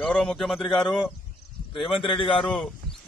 గౌరవ ముఖ్యమంత్రి గారు రేవంత్ రెడ్డి గారు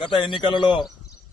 గత ఎన్నికలలో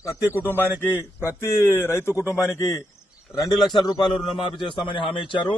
ప్రతి కుటుంబానికి ప్రతి రైతు కుటుంబానికి రెండు లక్షల రూపాయలు రుణమాఫీ చేస్తామని హామీ ఇచ్చారు.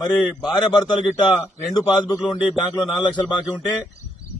మరి భార్య భర్తలు గిట్ట రెండు పాస్బుక్లు ఉండి బ్యాంకులో నాలుగు లక్షలు బాకీ ఉంటే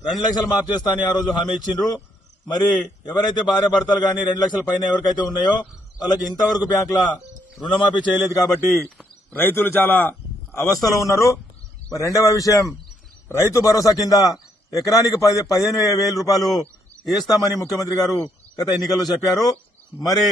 రెండు లక్షలు మాఫ్ చేస్తామని ఆ రోజు హామీ ఇచ్చిండ్రు. మరి ఎవరైతే భార్య భర్తలు కానీ రెండు లక్షల పైన ఎవరికైతే ఉన్నాయో వాళ్ళకి ఇంతవరకు బ్యాంకుల రుణమాఫీ చేయలేదు కాబట్టి రైతులు చాలా అవస్థలో ఉన్నారు. మరి రెండవ విషయం రైతు భరోసా కింద ఎకరానికి పది పదిహేను వేల రూపాయలు వేస్తామని ముఖ్యమంత్రి గారు గత ఎన్నికల్లో చెప్పారు. మరి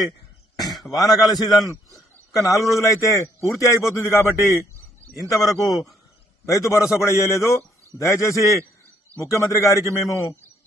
వానాకాల సీజన్ ఒక నాలుగు రోజులైతే పూర్తి అయిపోతుంది కాబట్టి ఇంతవరకు రైతు భరోసా కూడా ఇవ్వలేదు దయచేసి ముఖ్యమంత్రి గారికి మేము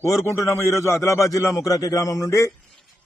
కోరుకుంటున్నాము ఈరోజు ఆదిలాబాద్ జిల్లా ముక్రాకి గ్రామం నుండి.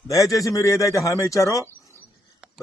దయచేసి మీరు ఏదైతే హామీ ఇచ్చారో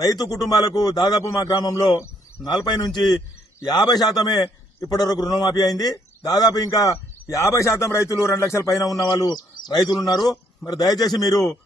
రైతు కుటుంబాలకు దాదాపు మా గ్రామంలో నలభై నుంచి యాభై శాతమే ఇప్పటివరకు రుణమాఫీ అయింది. దాదాపు ఇంకా యాభై శాతం రైతులు రెండు లక్షల పైన ఉన్న వాళ్ళు రైతులు ఉన్నారు. మరి దయచేసి మీరు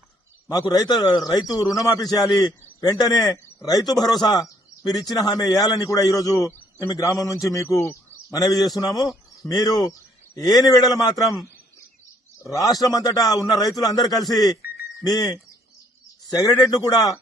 మాకు రైతు రైతు రుణమాఫీ చేయాలి. వెంటనే రైతు భరోసా మీరు ఇచ్చిన హామీ వేయాలని కూడా ఈరోజు మేము గ్రామం నుంచి మీకు మనవి చేస్తున్నాము. మీరు ఏని వేడలు మాత్రం రాష్ట్రమంతటా ఉన్న రైతులు అందరూ కలిసి మీ సెక్రటరీని కూడా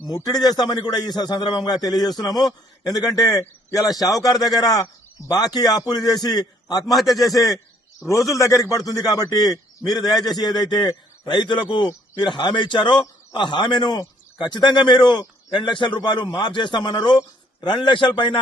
ముట్టడి చేస్తామని కూడా ఈ స- సందర్భంగా తెలియజేస్తున్నాము. ఎందుకంటే ఇలా షావుకార్ దగ్గర బాకీ అప్పులు చేసి ఆత్మహత్య చేసే రోజుల దగ్గరికి పడుతుంది కాబట్టి మీరు దయచేసి ఏదైతే రైతులకు మీరు హామీ ఇచ్చారో ఆ హామీను ఖచ్చితంగా మీరు రెండు లక్షల రూపాయలు మాఫ్ చేస్తామన్నారు. రెండు లక్షల పైన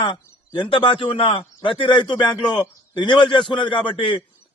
ఎంత బాకీ ఉన్నా ప్రతి రైతు బ్యాంకులో రినివల్ చేసుకున్నది కాబట్టి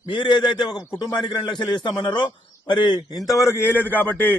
మీరు ఏదైతే ఒక కుటుంబానికి రెండు లక్షలు ఇస్తామన్నారో మరి ఇంతవరకు వేయలేదు కాబట్టి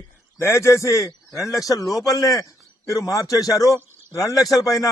దయచేసి రెండు లక్షల లోపలనే మీరు మాఫ్ చేశారు. రెండు లక్షల పైన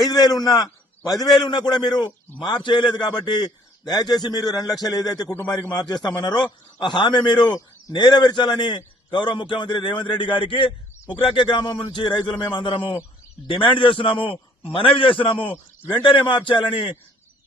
ఐదు వేలు ఉన్నా పదివేలు ఉన్నా కూడా మీరు మాఫ్ చేయలేదు కాబట్టి దయచేసి మీరు రెండు లక్షలు ఏదైతే కుటుంబానికి మాఫ్ చేస్తామన్నారో ఆ హామీ మీరు నెరవేర్చాలని గౌరవ ముఖ్యమంత్రి రేవంత్ రెడ్డి గారికి ముక్రాకే గ్రామం నుంచి రైతులు మేము అందరము డిమాండ్ చేస్తున్నాము మనవి చేస్తున్నాము వెంటనే మాఫ్ చేయాలని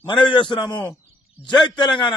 మనవి చేస్తున్నాము. జై తెలంగాణ!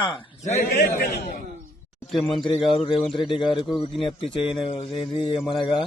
ముఖ్యమంత్రి గారు రేవంత్ రెడ్డి గారికి విజ్ఞప్తి చేయనిది ఏమనగా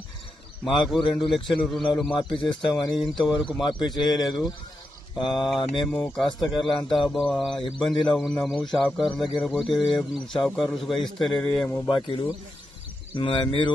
మాకు రెండు లక్షల రుణాలు మాఫీ చేస్తామని ఇంతవరకు మాఫీ చేయలేదు. మేము కాస్తకర్ల అంతా ఇబ్బందిలో ఉన్నాము. షావుకారుల దగ్గర పోతే షావుకారులు ఇస్తలేరు ఏమో బాకీలు. మీరు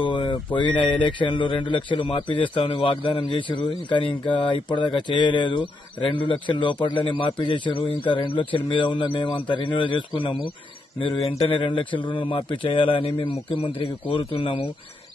పోయిన ఎలక్షన్లో రెండు లక్షలు మాఫీ చేస్తామని వాగ్దానం చేసిరు కానీ ఇంకా ఇప్పటిదాకా చేయలేదు. రెండు లక్షల లోపట్లనే మాఫీ చేసిరు ఇంకా రెండు లక్షల మీద ఉన్న మేము అంత రెన్యువల్ చేసుకున్నాము. మీరు వెంటనే రెండు లక్షల రుణాలు మాఫీ చేయాలని మేము ముఖ్యమంత్రికి కోరుతున్నాము.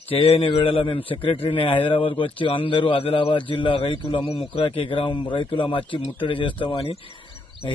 చేయని వేళలో మేము సెక్రటరీని హైదరాబాద్కు వచ్చి అందరూ ఆదిలాబాద్ జిల్లా రైతులము ముక్రాకి గ్రామం రైతులము వచ్చి ముట్టడి చేస్తామని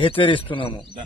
హెచ్చరిస్తున్నాము.